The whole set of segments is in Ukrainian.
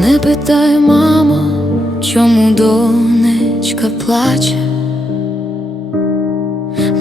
Не питай, мамо, чому донечка плаче,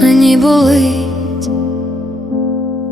мені болить,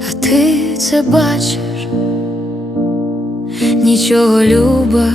а ти це бачиш, нічого люба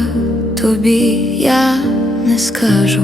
тобі я не скажу,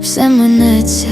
все минеться,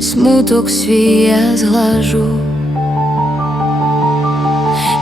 смуток свій я зглажу.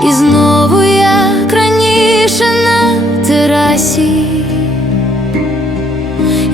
І знову як раніше на терасі,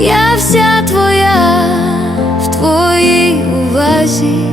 я вся твоя в твоїй увазі,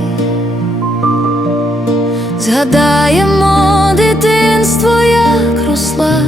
згадаємо дитинство, як росла,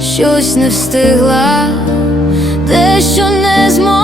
щось не встигла, дещо не змогла.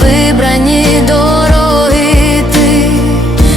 Вибрані дороги, ти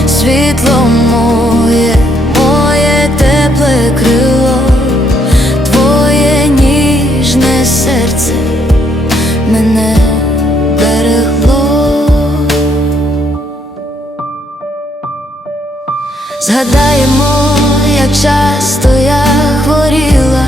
світло моє, моє тепле крило, твоє ніжне серце мене берегло. Згадаємо, як часто я хворіла,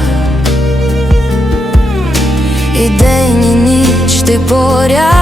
і день і ніч ти поряд,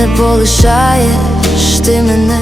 не полишаєш ти мене.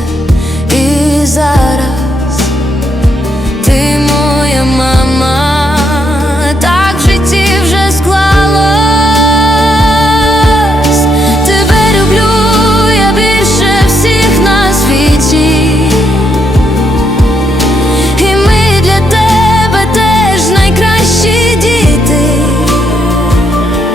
І зараз ти моя мама,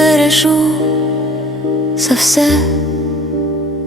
збережу за все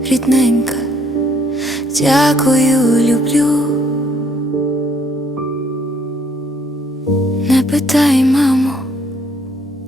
рідненька. Дякую, люблю. Не питай, мамо,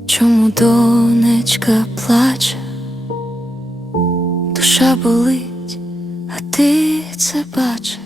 чому донечка плаче, душа болить, а ти це бачиш.